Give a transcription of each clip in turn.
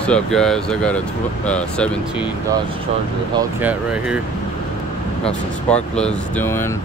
What's up guys? I got a uh, 17 Dodge Charger Hellcat right here. Got some spark plugs doing.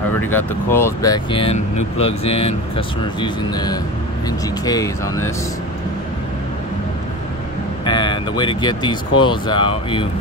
I already got the coils back in, new plugs in. Customers using the NGKs on this. And the way to get these coils out, you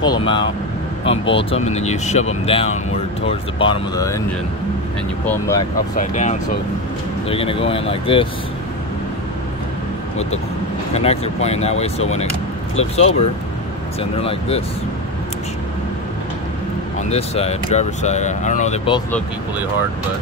pull them out, unbolt them, and then you shove them downward towards the bottom of the engine. And you pull them back upside down so they're gonna go in like this with the connector pointing that way so when it flips over it's in there like this. On this side driver's side I don't know they both look equally hard but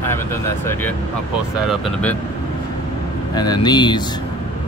I haven't done that side yet. I'll post that up in a bit. And then these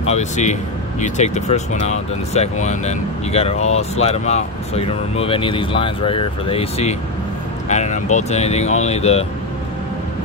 obviously you take the first one out then the second one then you got to all slide them out so you don't remove any of these lines right here for the AC I didn't unbolt anything only the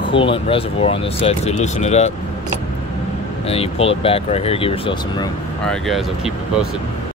coolant reservoir on this side to loosen it up and then you pull it back right here give yourself some room. All right guys i'll keep you posted